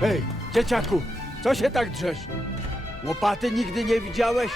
Hej, dzieciaku, co się tak drzesz? Łopaty nigdy nie widziałeś?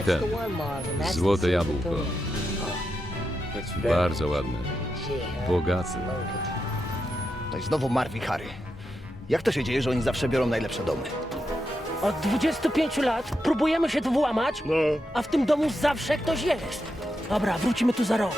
I ten, złote jabłko. Bardzo ładne. Bogaty. To i znowu Marv i Harry. Jak to się dzieje, że oni zawsze biorą najlepsze domy? Od 25 lat próbujemy się tu włamać, a w tym domu zawsze ktoś jest. Dobra, wrócimy tu za rok.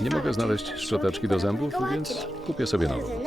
Nie mogę znaleźć szczoteczki do zębów, więc kupię sobie nową.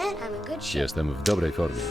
Jestem w dobrej formie.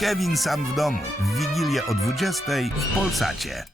Kevin sam w domu. W Wigilię o 20 w Polsacie.